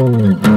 Oh.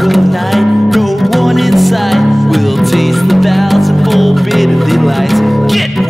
tropical night. Go on inside. We'll taste the vows and forbidden delights. Get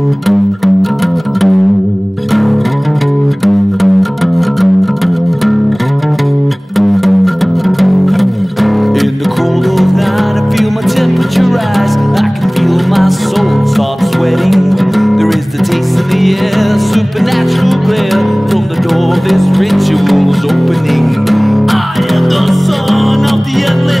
supernatural glare from the door of this ritual's opening. I am the son of the endless.